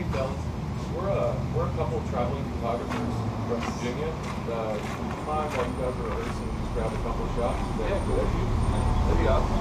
documentary films. We're a, we're a couple traveling photographers from Virginia. Uh, time while you guys are rehearsing, just grab a couple of shots. That, yeah, cool. That'd be, that'd be awesome.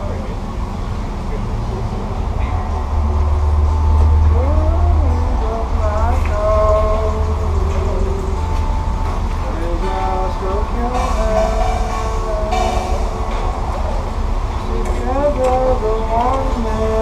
All right, man. Together, the one man.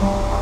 Thank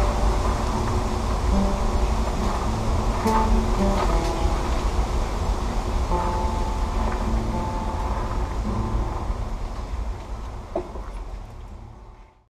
you.